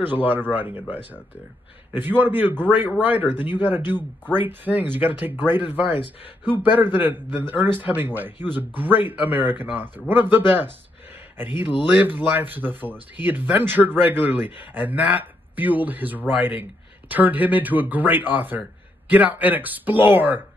There's a lot of writing advice out there. If you want to be a great writer, then you got to do great things. You got to take great advice. Who better than, than Ernest Hemingway? He was a great American author, one of the best. And he lived life to the fullest. He adventured regularly, and that fueled his writing, turned him into a great author. Get out and explore.